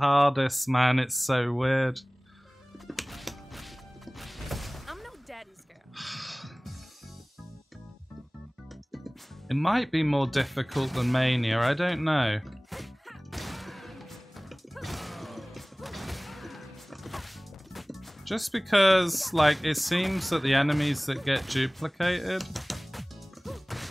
hardest, man. It's so weird. I'm no daddy's girl. It might be more difficult than Mania, I don't know. Just because, like, it seems that the enemies that get duplicated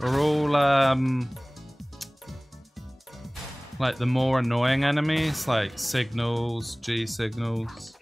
are all, um, like the more annoying enemies, like signals, G signals.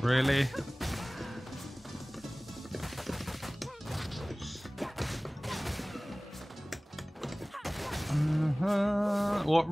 Really?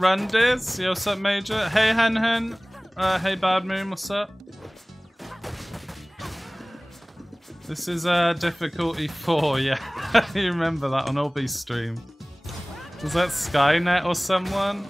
Run is? Yo, what's up, Major? Hey, Hen Hen. Uh, hey, Bad Moon, what's up? This is uh, difficulty 4, yeah. you remember that on Obby's stream. Was that Skynet or someone?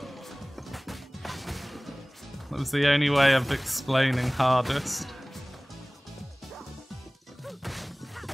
That was the only way of explaining hardest.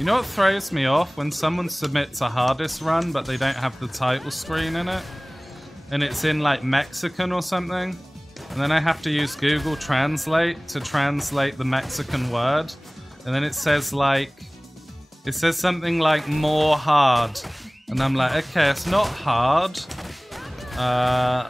You know what throws me off? When someone submits a hardest run, but they don't have the title screen in it. And it's in like Mexican or something. And then I have to use Google Translate to translate the Mexican word. And then it says like, it says something like more hard. And I'm like, okay, it's not hard. Uh,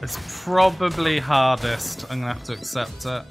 it's probably hardest. I'm gonna have to accept it.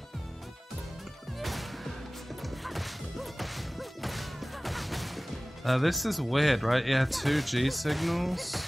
Uh, this is weird, right? Yeah, two G signals.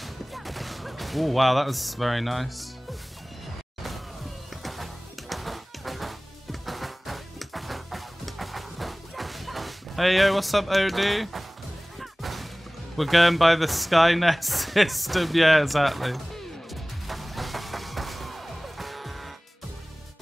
Oh, wow, that was very nice. Hey, yo, what's up, OD? We're going by the Skynet system. Yeah, exactly.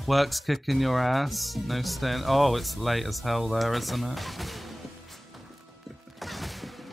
Works kicking your ass. No staying. Oh, it's late as hell there, isn't it?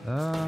Uh,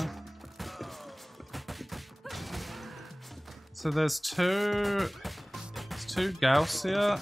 so there's two, there's two Gauss here.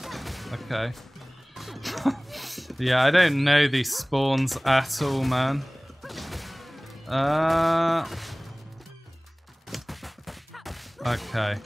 Okay. yeah, I don't know these spawns at all, man. Uh. Okay.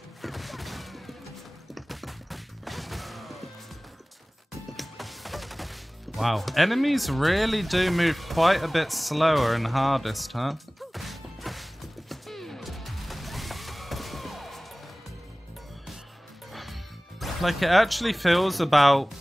Wow, enemies really do move quite a bit slower and hardest, huh? Like, it actually feels about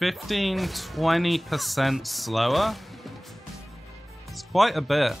15-20% slower. It's quite a bit.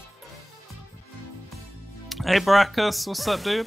Hey, Brackus, what's up, dude?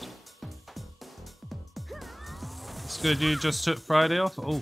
It's good you just took Friday off. Oh,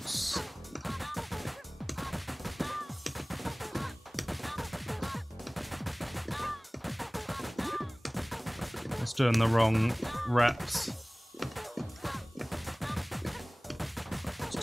doing the wrong reps.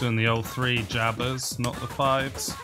Doing the old three jabbers, not the fives.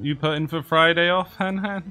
You put in for Friday off, Hen?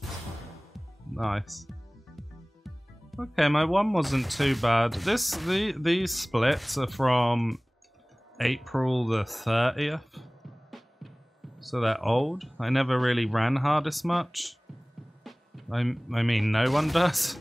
nice. Okay, my one wasn't too bad. This the these splits are from April the 30th. So they're old. I never really ran hardest much. I, I mean, no one does.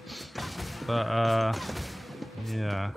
But, uh, yeah.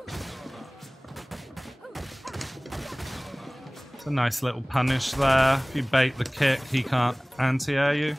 It's a nice little punish there. If you bait the kick, he can't anti-air you.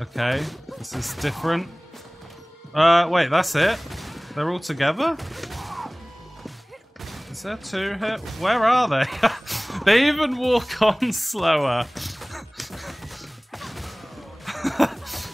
Okay, this is different. Uh, wait, that's it? They're all together? Is there two here? Where are they? they even walk on slower.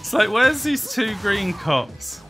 It's like, where's these two green cops?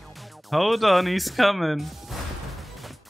Hold on, he's coming.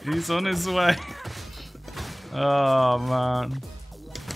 He's on his way. oh, man.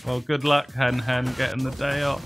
Well, good luck, Hen Hen, getting the day off.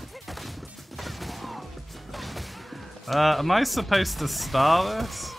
Uh, am I supposed to star this?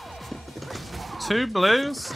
Two blues?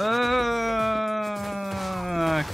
Uh,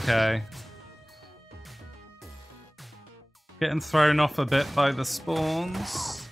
okay. Getting thrown off a bit by the spawns.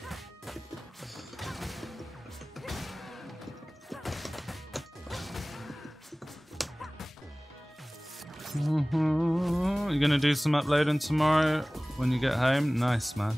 Mm-hmm. You're gonna do some uploading tomorrow when you get home? Nice, man.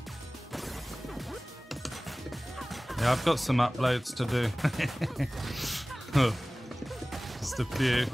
Yeah, I've got some uploads to do. Just a few.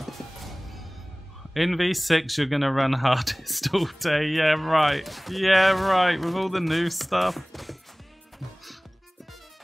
In V6, you're gonna run hardest all day. Yeah, right. Yeah, right. With all the new stuff.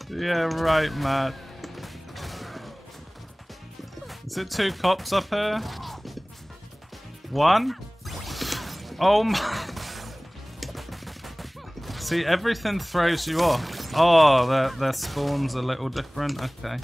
Yeah, right, Matt. Is it two cops up here? One? Oh my. See, everything throws you off. Oh, their, their spawn's a little different. Okay.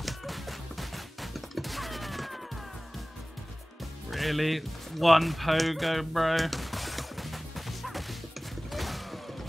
Really? One pogo, bro?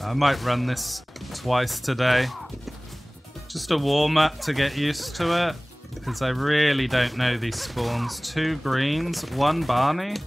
I might run this twice today. Just a warm up to get used to it. Because I really don't know these spawns. Two greens, one Barney.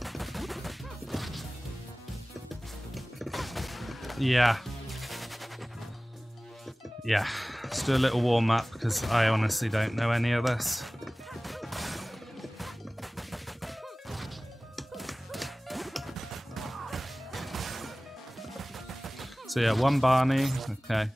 Yeah. Yeah. Let's do a little warm up because I honestly don't know any of this. So yeah, one Barney. Okay.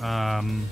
Um,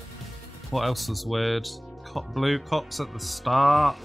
what else is weird? Cop, blue cops at the start.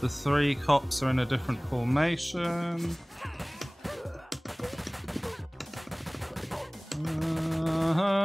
The three cops are in a different formation. Uh,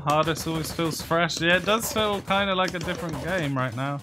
hardest always feels fresh. Yeah, it does feel kind of like a different game right now.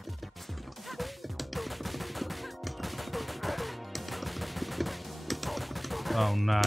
Oh no.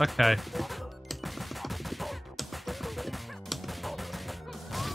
Okay.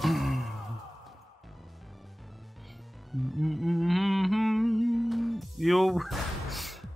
You'll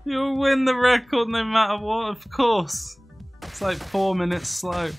you'll win the record no matter what, of course. It's like four minutes slow.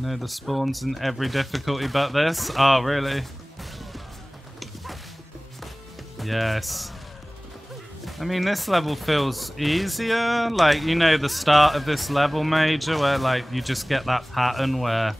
No, the spawns in every difficulty but this. Oh, really? Yes. I mean, this level feels easier. Like, you know, the start of this level, Major, where, like, you just get that pattern where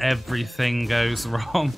everything goes wrong.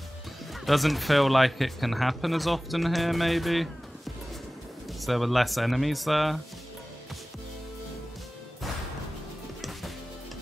Doesn't feel like it can happen as often here, maybe. So there were less enemies there.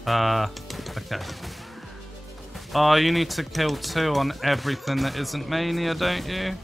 Uh, okay. Oh, you need to kill two on everything that isn't Mania, don't you?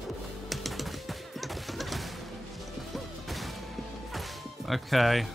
Okay.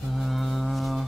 Uh...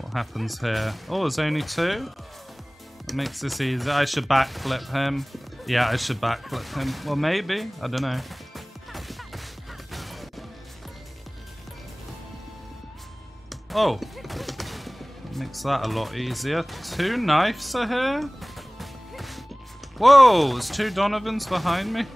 What happens here? Oh, there's only two? That makes this easy. I should backflip him. Yeah, I should backflip him. Well, maybe. I don't know. Oh. Makes that a lot easier. Two knives are here? Whoa, there's two Donovans behind me.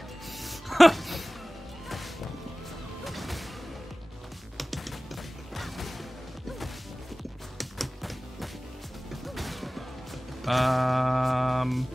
um...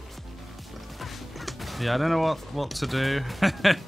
Yeah, I don't know what, what to do.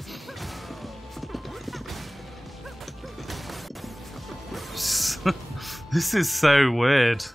This is so weird.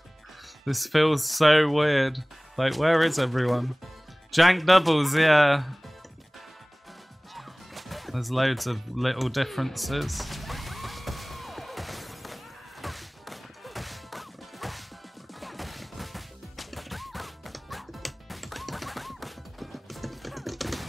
This feels so weird. Like, where is everyone? Jank doubles, yeah. There's loads of little differences.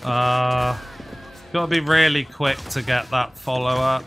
Uh, gotta be really quick to get that follow up.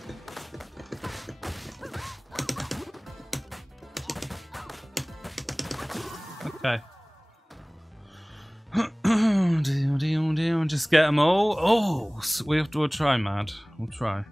just get them all? Oh, so we, will try, Mad. We'll try.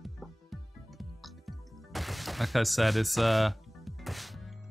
Like I said, it's uh,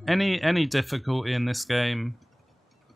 any any difficulty in this game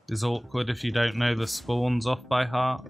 is awkward if you don't know the spawns off by heart.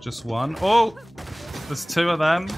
Just one. Oh, there's two of them.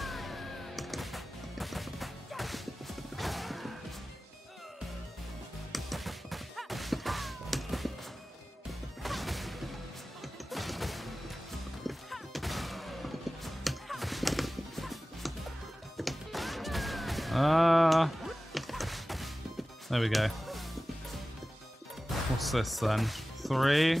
This then? Three.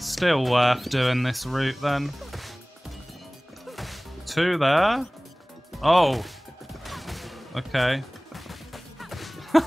Still worth doing this route then. Two there. Oh. Okay.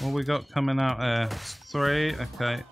what we got coming out here? Three. Okay.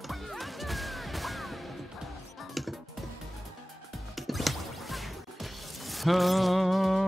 Um,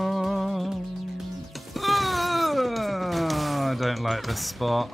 like this spot.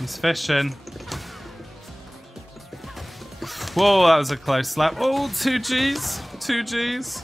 He's fishing. Whoa, that was a close slap. Oh, two G's. Two G's.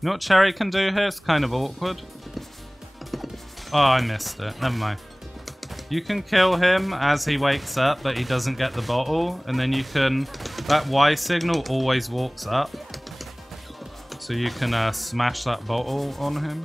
You know what Cherry can do here? It's kind of awkward. Oh, I missed it. Never mind. You can kill him as he wakes up, but he doesn't get the bottle. And then you can... That Y signal always walks up. So you can uh, smash that bottle on him.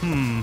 Hmm.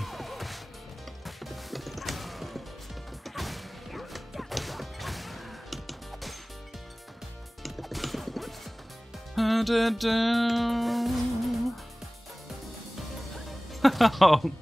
Oh.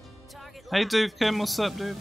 Hey, dude, Kim, what's up, dude?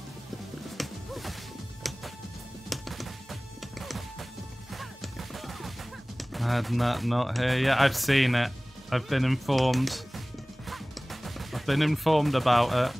Mad Nut not here yet. I've seen it. I've been informed. I've been informed about it.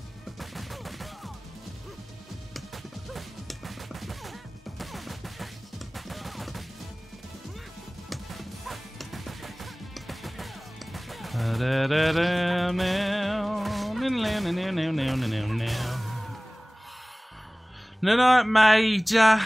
No, no, Major.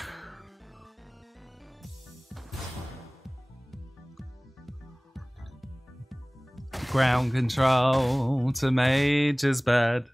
Ground control to Major's bed.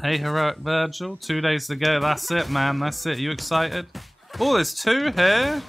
Hey, Heroic Virgil. Two days to go. That's it, man. That's it. You excited? Oh, there's two here.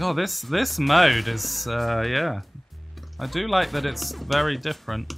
Oh, this this mode is, uh, yeah. I do like that it's very different.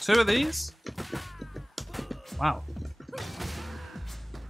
Two of these? Wow.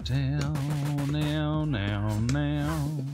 Down, now, now, now.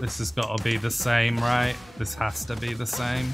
This has got to be the same, right? This has to be the same.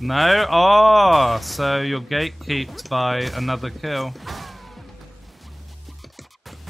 No? Oh, so you're gatekeeped by another kill.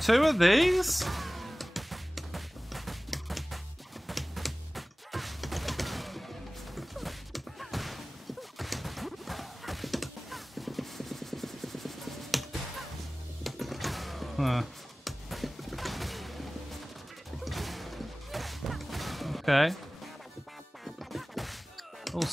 Two of these?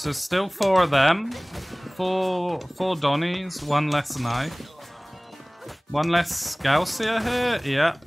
Also, still four of them. Four, four Donnies, one less knife. One less Scousia here? Yeah.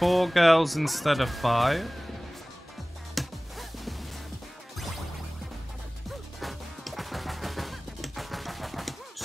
Four girls instead of five.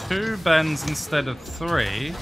Two Bens instead of three.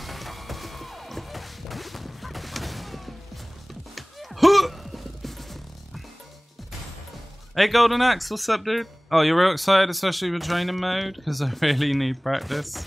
Hey Golden Axe, what's up dude? Oh, you're real excited, especially with training mode? Because I really need practice.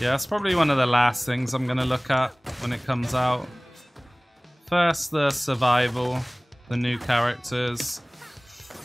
Yeah, that's probably one of the last things I'm going to look at when it comes out. First, the survival, the new characters.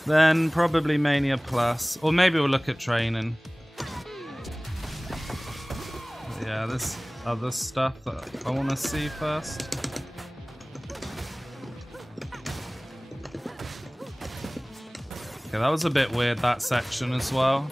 Then probably Mania Plus. Or maybe we'll look at training. Yeah, there's other stuff that I want to see first. Okay, that was a bit weird, that section as well.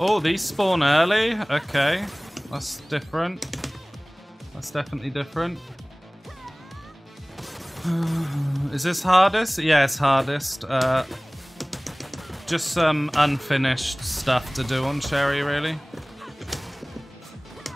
Oh, these spawn early? Okay. That's different. That's definitely different. Is this hardest? Yeah, it's hardest. Uh, just some unfinished stuff to do on Cherry, really.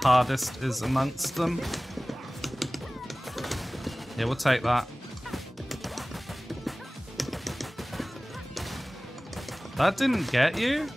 Hardest is amongst them. Yeah, we'll take that. That didn't get you?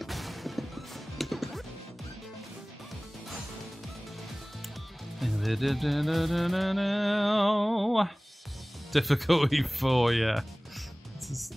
Difficulty 4, yeah.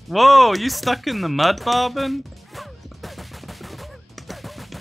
Whoa, you stuck in the mud, Barbon?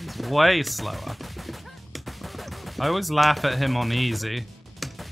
He's way slower. I always laugh at him on easy.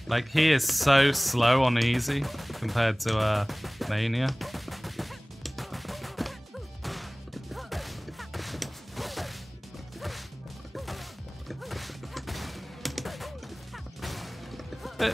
Like, he is so slow on easy compared to uh, Mania.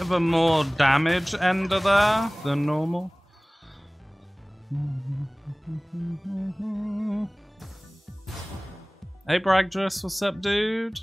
Of a more damage ender there than normal. Hey Bragdress, what's up dude?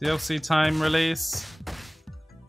DLC time release.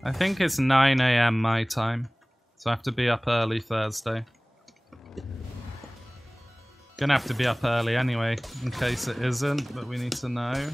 I think it's 9 a.m. my time. So I have to be up early Thursday. Gonna have to be up early anyway, in case it isn't, but we need to know.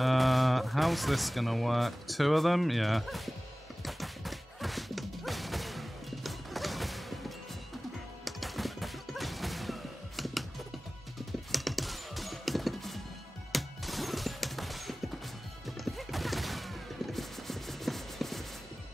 Uh, how's this gonna work? Two of them? Yeah.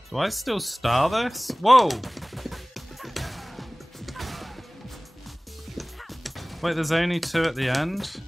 Do I still star this? Whoa! Wait, there's only two at the end?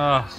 Ah.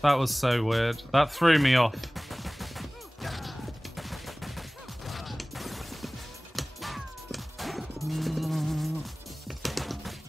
That was so weird. That threw me off.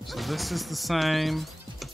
So this is the same.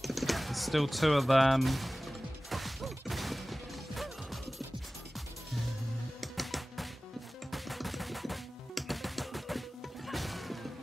There's still two of them.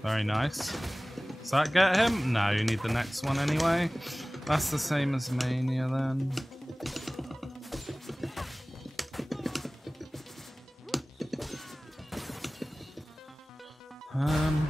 Very nice. Does that get him? No, you need the next one anyway. That's the same as Mania then. Um...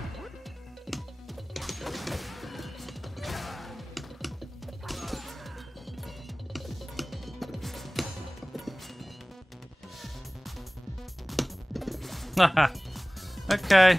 okay.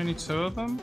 Only two of them?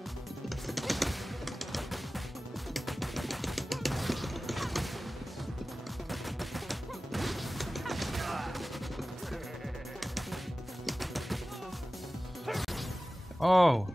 Oh.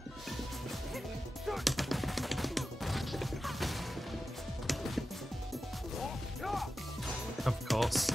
Of course.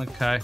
Okay.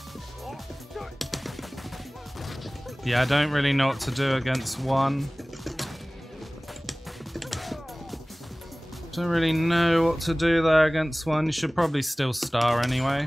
Yeah, I don't really know what to do against one. Don't really know what to do there against one. You should probably still star anyway.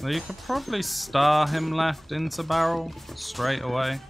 Well, you could probably star him left into barrel straight away.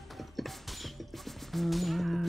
Mm.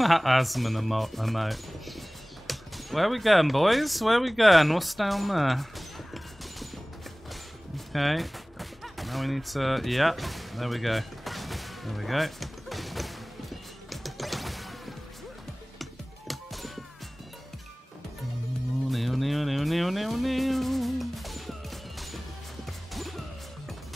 Asmon emote. Where we going, boys? Where we going? What's down there? Okay. Now we need to... Yeah. There we go. There we go.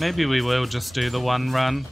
Maybe we will just do the one run.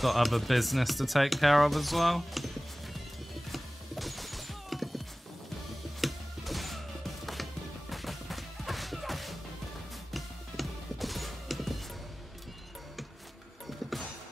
Got other business to take care of as well.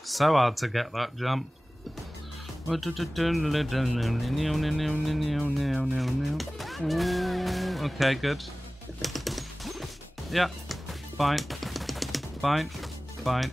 So hard to get that jump. Ooh, okay, good. yeah. Fine. Fine. Fine.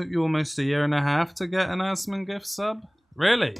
Took you almost a year and a half to get an Asmon gift sub? Really?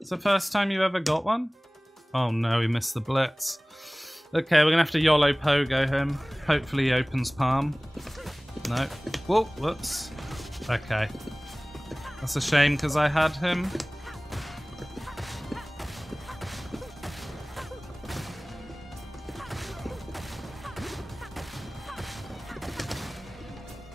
It's the first time you ever got one? Oh no, he missed the blitz. Okay, we're gonna have to YOLO pogo him. Hopefully he opens palm. No. Whoa, whoops. Okay. That's a shame because I had him.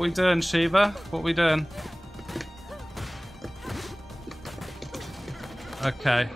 We doing, Shiva? What we doing? Okay.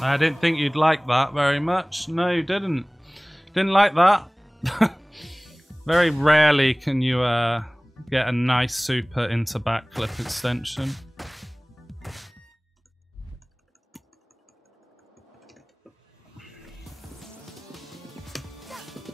I didn't think you'd like that very much. No, you didn't. Didn't like that. very rarely can you uh, get a nice super into backflip extension.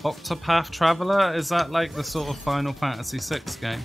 Octopath Traveler? Is that like the sort of Final Fantasy VI game?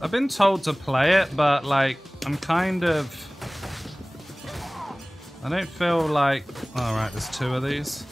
I've been told to play it, but like, I'm kind of... I don't feel like... Alright, there's two of these.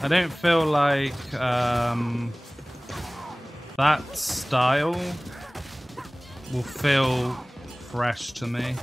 I don't feel like um, that style will feel fresh to me.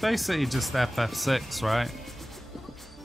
Basically just FF6, right?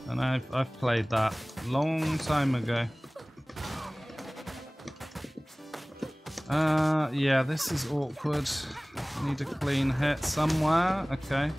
And I've, I've played that long time ago. Uh, yeah, this is awkward. Need a clean hit somewhere. Okay.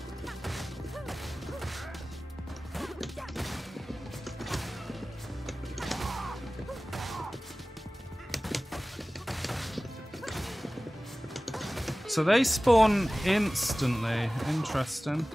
So they spawn instantly. Interesting.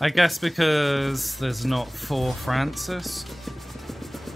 I guess because there's not four Francis.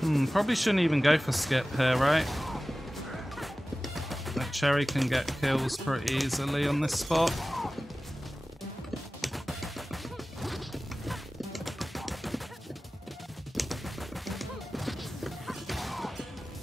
Hmm, probably shouldn't even go for skip here, right? That Cherry can get kills pretty easily on this spot.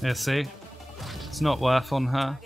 Yeah, see? It's not worth on her.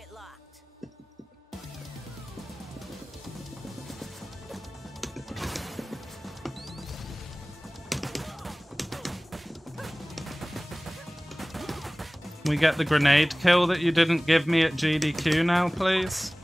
We get the grenade kill that you didn't give me at GDQ now, please?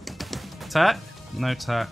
Tech? No tech.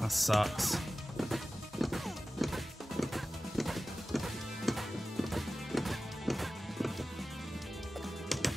That sucks.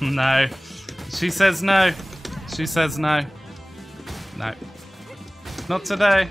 No. She says no. She says no. No. Not today.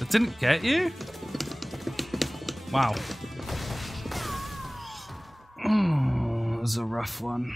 It didn't get you? Wow. It was a rough one.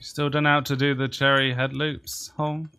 Still done out to do the cherry head loops, home.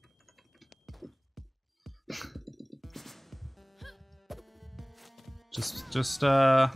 Just, just, uh,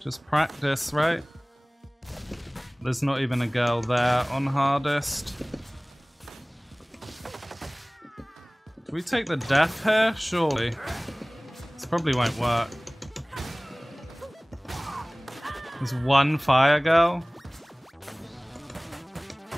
just practice, right? There's not even a girl there on hardest. We take the death here? Surely. This probably won't work. There's one fire girl?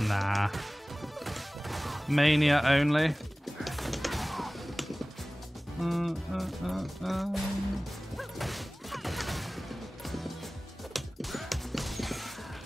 Nah. Mania only.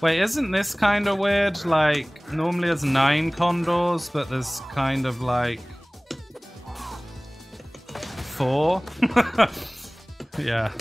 Wait, isn't this kind of weird? Like, normally there's nine condors, but there's kind of like four. yeah.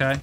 Okay.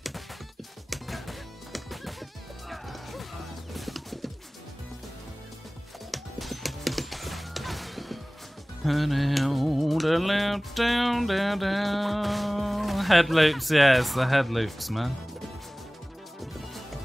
Down, down, down, head loops, yeah, it's the head loops, man.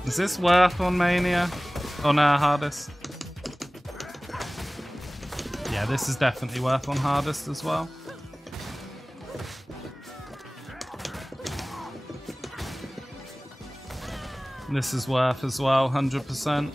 Is this worth on Mania? On our hardest? Yeah, this is definitely worth on hardest as well. This is worth as well, 100%.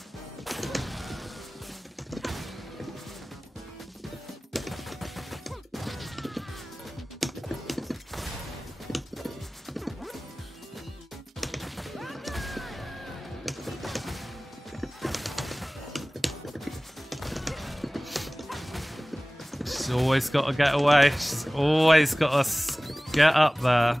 She's always got to get away. She's always got to get up there.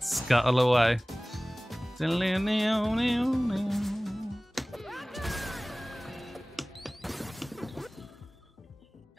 Scuttle away.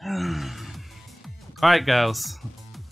Alright, girls.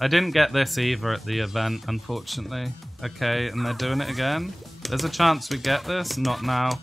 I didn't get this either at the event, unfortunately. Okay, and they're doing it again. There's a chance we get this. Not now.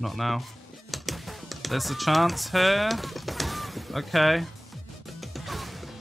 Not now. There's a chance here. Okay.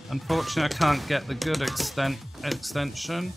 Unfortunately, I can't get the good extent extension.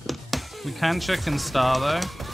We can chicken star though.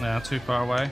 Yeah, too far away.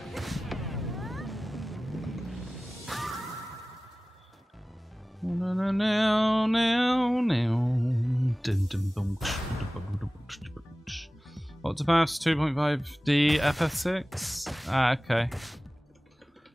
Octopath 2.5D FF6? Ah, okay.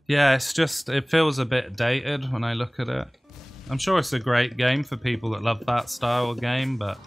Yeah, it's just, it feels a bit dated when I look at it. I'm sure it's a great game for people that love that style of game, but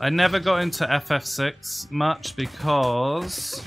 I never got into FF6 much because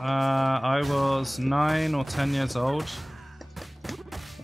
uh, I was 9 or 10 years old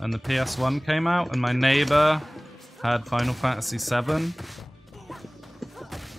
and the PS1 came out and my neighbor had Final Fantasy VII.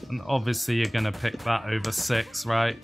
And obviously you're going to pick that over 6, right?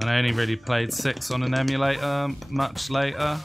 And I only really played 6 on an emulator much later.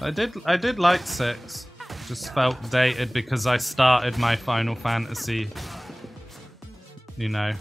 I did I did like 6. Just felt dated because I started my Final Fantasy you know,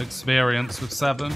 experience with 7.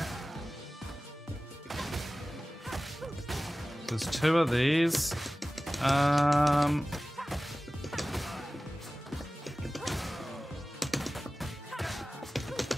There's two of these. Um,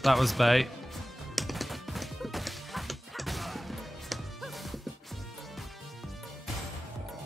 that was bait.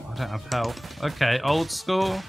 I don't have health. Okay, old school.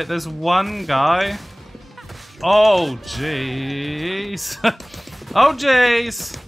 Wait, there's one guy? Oh, jeez. oh, jeez.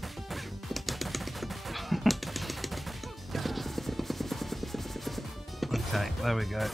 okay, there we go.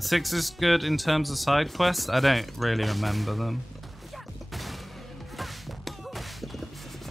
Six is good in terms of side quests. I don't really remember them.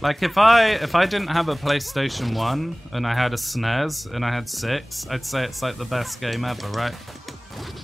Like if I if I didn't have a PlayStation 1 and I had a SNES and I had 6, I'd say it's like the best game ever, right?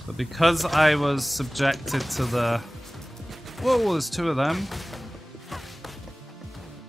But because I was subjected to the Whoa, there's two of them.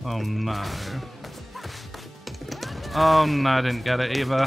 Oh no. Oh no, I didn't get it either.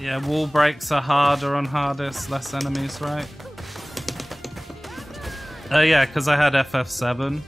Yeah, wall breaks are harder on hardest, less enemies, right? Uh, yeah, because I had FF7.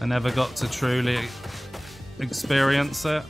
I never got to truly experience it.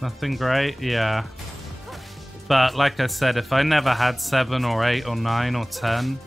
Nothing great, yeah. But like I said, if I never had 7 or 8 or 9 or 10,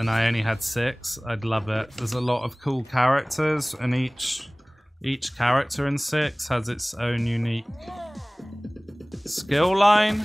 and I only had six, I'd love it. There's a lot of cool characters, and each each character in six has its own unique skill line.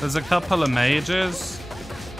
There's a couple of mages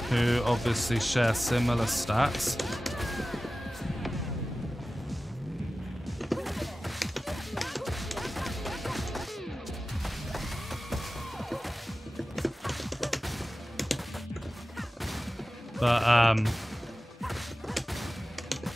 who obviously share similar stats.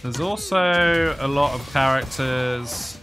There's also a lot of characters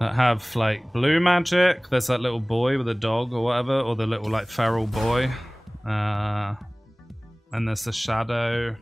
that have like blue magic. There's that little boy with a dog or whatever, or the little like feral boy. Uh, and there's the shadow,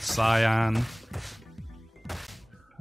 cyan.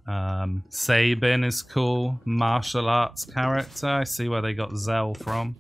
Um, Sabin is cool. Martial arts character. I see where they got Zell from.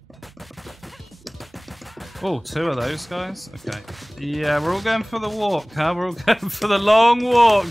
Oh, two of those guys? Okay. Yeah, we're all going for the walk, huh? We're all going for the long walk.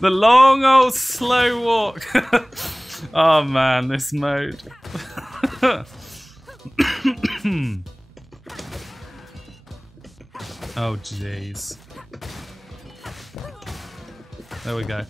The long old slow walk. oh man, this mode. oh jeez. There we go.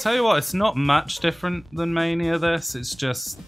Tell you what, it's not much different than Mania this, it's just,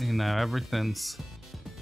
you know, everything's,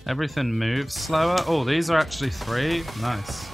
everything moves slower. Oh, these are actually three, nice.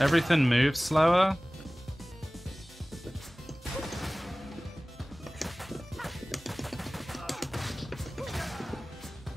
Everything moves slower.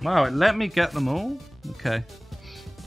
Wow, it let me get them all? Okay.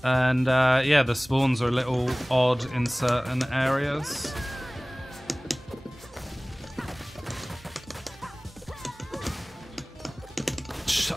And uh, yeah, the spawns are a little odd in certain areas.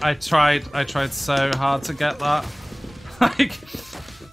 I tried I tried so hard to get that. like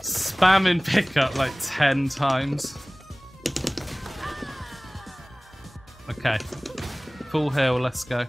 spamming pickup like 10 times. Okay. Full heal, let's go.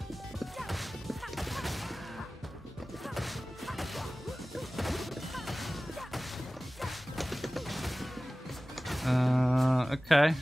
Uh, okay.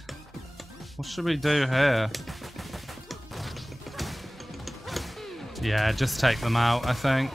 What should we do here? Yeah, just take them out, I think.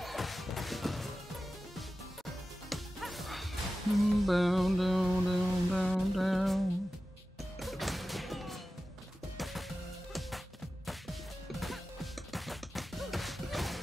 Down, down, down, down, down.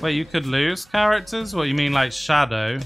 Wait, you could lose characters? What you mean, like Shadow?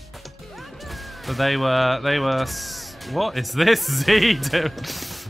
But they were, they were. What is this Z?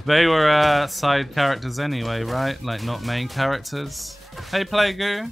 They were uh, side characters anyway, right? Like not main characters. Hey, Playgoo.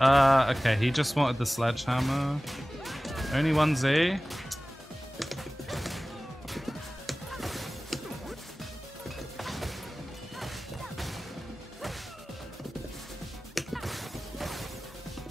Uh, okay, he just wanted the sledgehammer. Only one Z.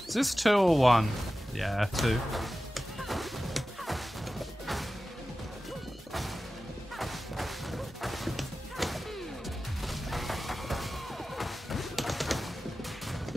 Is this two or one? Yeah, two.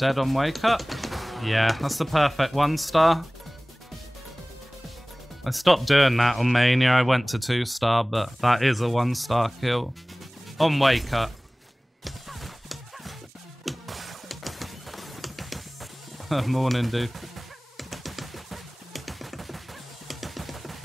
Dead on wake up? Yeah, that's the perfect one star. I stopped doing that on Mania. I went to two star, but that is a one star kill. On wake up. Morning, dude.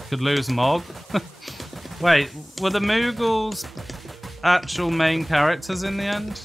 Could lose Mog. Wait, were the Moogles actual main characters in the end?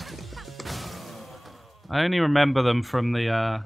I only remember them from the uh,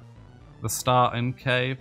the starting cave.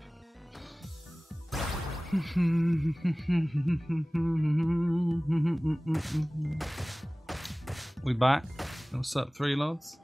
we back. What's up, three lords?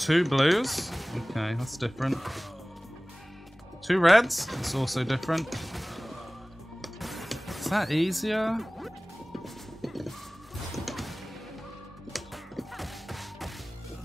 Two blues. Okay, that's different. Two reds. That's also different. That easier?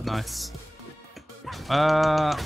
Nice. Uh.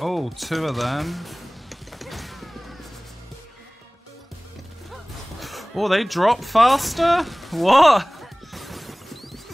Oh, two of them. Oh, they drop faster? What?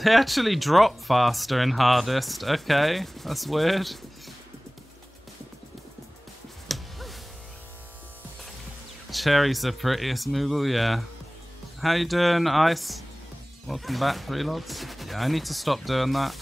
They actually drop faster in hardest. Okay, that's weird. Cherry's the prettiest Moogle, yeah. How you doing, Ice? Welcome back, Reloads. Yeah, I need to stop doing that.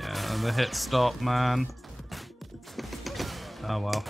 Yeah, the hit stop, man. Oh well.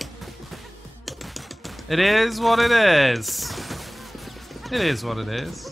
It is what it is. It is what it is.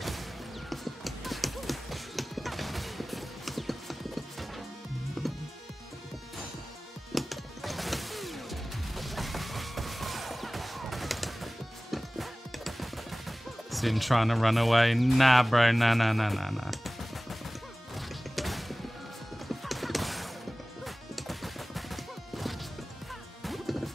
Trying to run away. Nah, bro. Nah, nah, nah, nah, nah.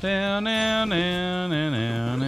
Down, down, down, down, down.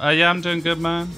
Uh, yeah, I'm doing good, man.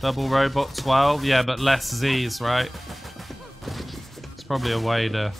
Double robot 12. Yeah, but less Z's, right? It's probably a way to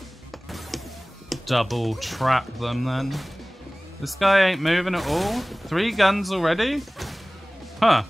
double trap them then. This guy ain't moving at all. Three guns already? Huh.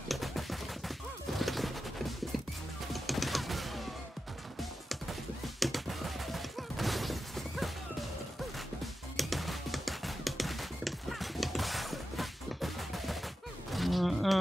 Uh,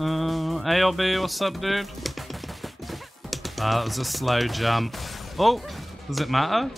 uh, uh. What's up, dude? That was a slow jump. Oh, does it matter?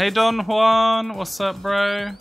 Hey Don Juan, what's up, bro?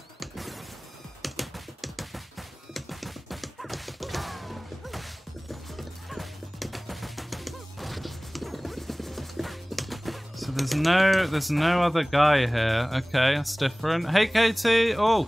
So there's no, there's no other guy here. Okay, that's different. Hey KT, oh.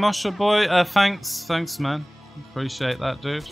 Mosha boy, uh, thanks, thanks man. Appreciate that, dude.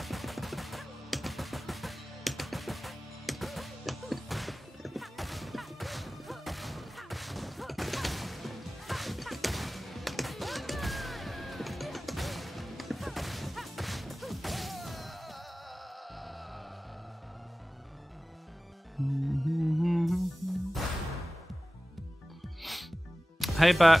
Hey back,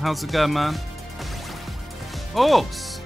how's it going, man? Oh, s-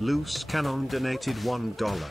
Loose Cannon donated $1.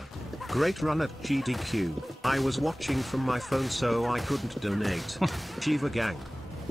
Great run at GDQ. I was watching from my phone so I couldn't donate. Shiva Gang.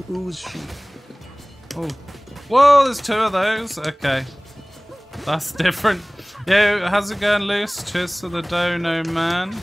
Who's she? oh, whoa! There's two of those. Okay, that's different. Yo, how's it going, loose? Cheers to the dono, man.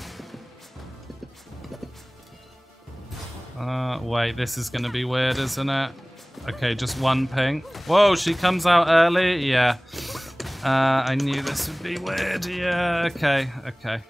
Uh, wait, this is gonna be weird, isn't it? Okay, just one ping. Whoa, she comes out early. Yeah. Uh, I knew this would be weird. Yeah. Okay. Okay.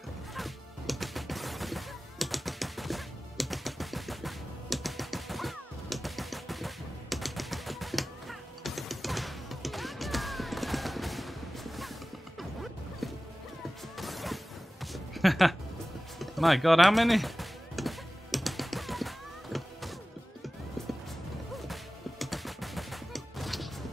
My God, how many?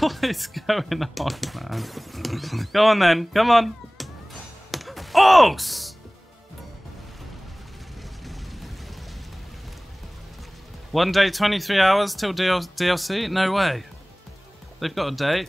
what is going on, man? Go on then, come on. Oh! One day, 23 hours till DL- DLC? No way. They've got a date.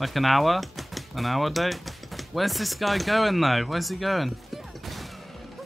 Like an hour? An hour date? Where's this guy going though? Where's he going?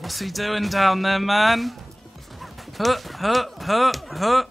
What's he doing down there, man? Huh, huh, huh, huh.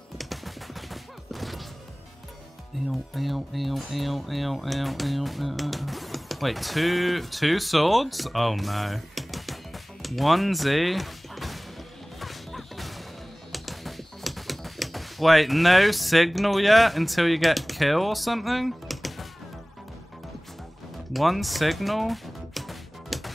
Ew, ew, ew, ew, ew, ew, ew. Wait, two two swords? Oh no. One Z. Wait, no signal yet until you get kill or something? One signal?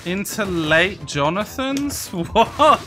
Into late Jonathan's? What?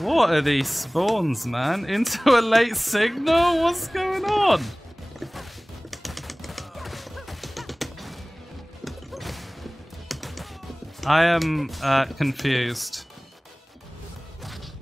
What are these spawns, man? Into a late signal? What's going on? I am uh, confused.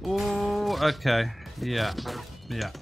Oh, okay. Yeah. Yeah.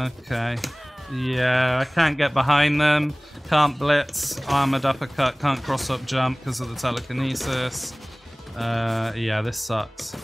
Okay. Yeah, I can't get behind them. Can't blitz. Armored uppercut. Can't cross up jump because of the telekinesis. Uh, yeah, this sucks.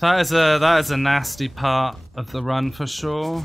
That is a that is a nasty part of the run for sure.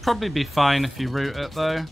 Probably be fine if you root it though.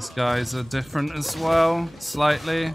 These guys are different as well, slightly.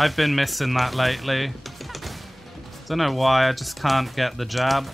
I've been missing that lately. Don't know why, I just can't get the jab.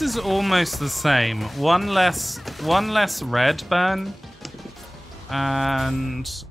This is almost the same. One less one less red burn and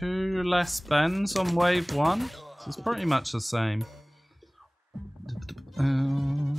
two less bends on wave one. So it's pretty much the same. Uh,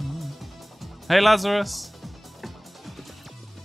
hey Lazarus.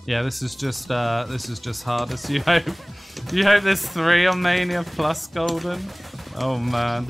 Yeah, this is just uh this is just hardest. You hope you hope there's three on Mania plus golden. Oh man.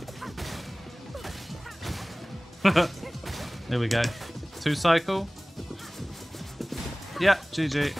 Here we go. Two cycle. Yeah, GG.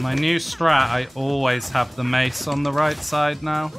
My new strat, I always have the mace on the right side now.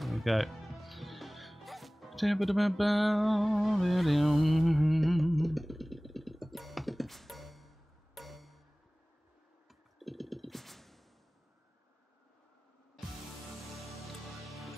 There we go.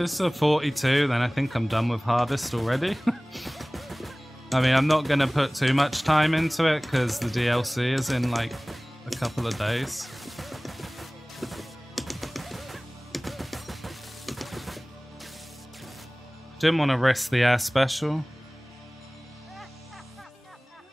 This is a 42, then I think I'm done with Hardest already. I mean, I'm not going to put too much time into it because the DLC is in like a couple of days. Didn't want to risk the air special.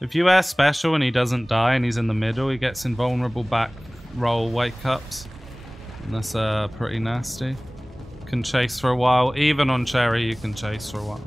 If you air special and he doesn't die and he's in the middle, he gets invulnerable back roll wake ups. And that's uh, pretty nasty. Can chase for a while. Even on Cherry, you can chase for a while.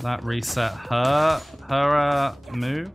That reset her her uh, move.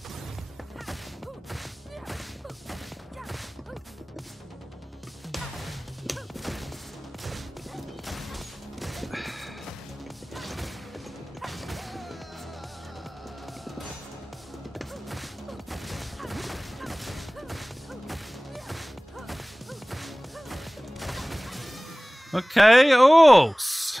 Okay, oh! s-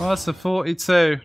Oh, that's a 42.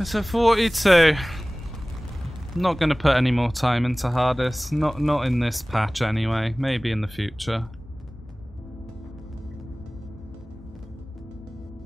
It's a 42. Not gonna put any more time into hardest. Not not in this patch anyway. Maybe in the future.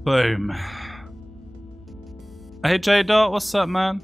Boom. Hey J Dot, what's up, man?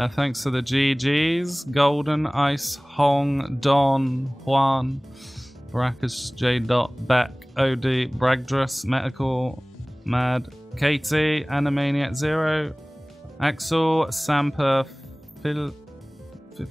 Uh, thanks to the GGs, Golden, Ice, Hong, Don, Juan, Baracus, J. Dot, Beck, OD, Bragdrus, Medical, Mad, Katie, Animaniac Zero, Axel, Samper, Phil, Phil-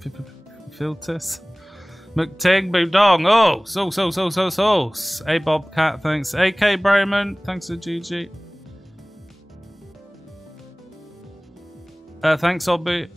McTig, Budong, oh, so, so, so, so, so, A Bobcat, thanks, AK Broman, thanks to GG. Uh, thanks, Obby.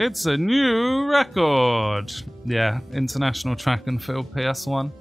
It's a new record. Yeah, international track and field PS1.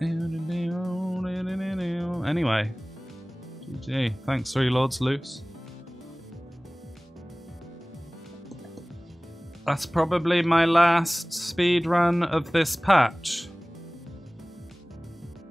anyway, GG. Thanks, Three Lords Loose. That's probably my last speed run of this patch.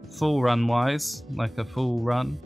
full run wise, like a full run.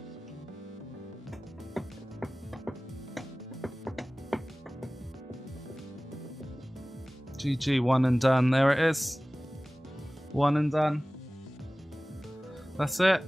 GG, one and done. There it is. One and done. That's it.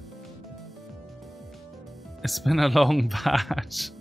It's been a long patch.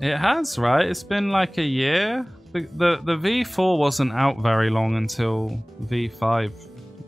it has, right? It's been like a year. The, the the V4 wasn't out very long until V5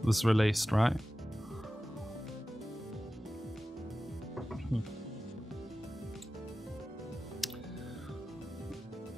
was released, right?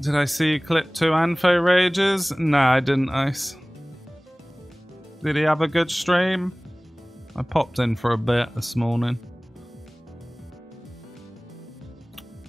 Did I see clip two Anfo Rages? Nah, I didn't, Ice. Did he have a good stream? I popped in for a bit this morning.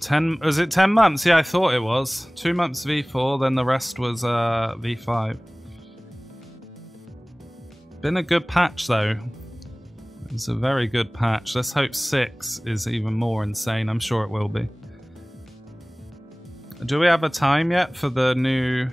10 was it 10 months yeah i thought it was two months v4 then the rest was uh v5 been a good patch though it's a very good patch let's hope six is even more insane i'm sure it will be do we have a time yet for the new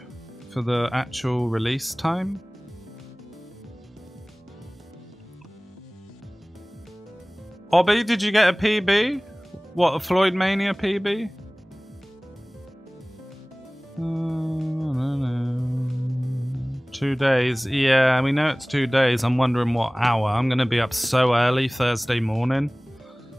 for the actual release time Obby, did you get a PB? What, a Floyd Mania PB? Two days. Yeah, we know it's two days. I'm wondering what hour. I'm going to be up so early Thursday morning.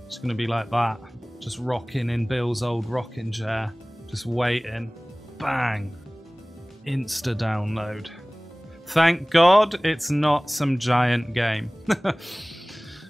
It's going to be like that. Just rocking in Bill's old rocking chair. Just waiting. Bang. Insta download. Thank God it's not some giant game.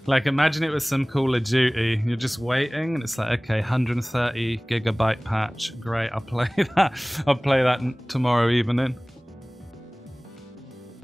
Like, imagine it was some Call of Duty. You're just waiting, and it's like, okay, 130 gigabyte patch. Great, I'll play that. I'll play that tomorrow evening.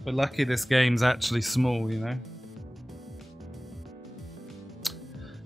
But lucky this game's actually small, you know.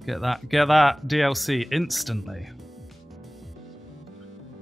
Get that, get that DLC instantly.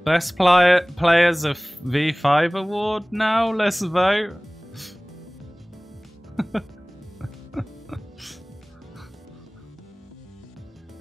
Best player players of V5 award now. Let's vote.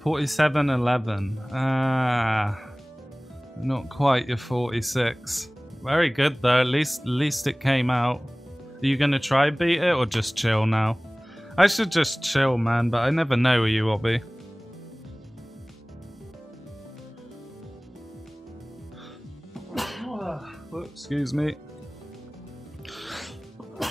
4711. Ah, not quite your 46. Very good though. At least, at least it came out. Are you gonna try beat it or just chill now? I should just chill, man. But I never know you will Excuse me.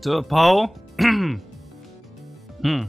Do a poll. hmm. hmm.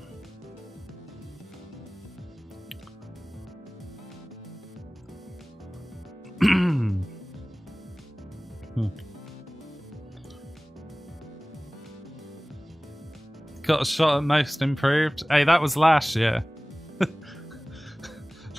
Got a shot at most improved. Hey, that was last year.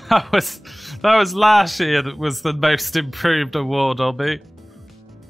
that was that was last year that was the most improved award, Obby.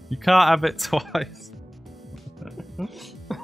You can't have it twice.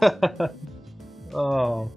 oh.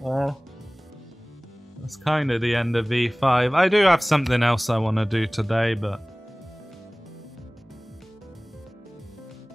Well. That's kind of the end of V5. I do have something else I want to do today, but...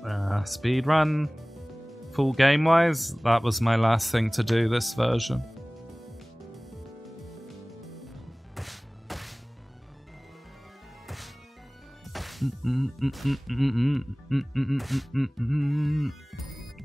Uh, speed run, full game-wise, that was my last thing to do this version.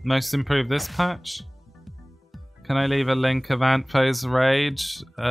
Most improved this patch? Can I leave a link of Antfo's Rage? Uh,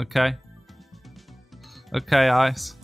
okay. Okay, Ice.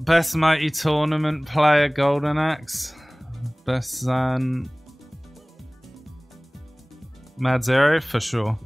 Best Mighty Tournament player, Golden Axe. Best Zan. Mad Zero, for sure.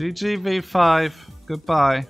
GGV5. Goodbye.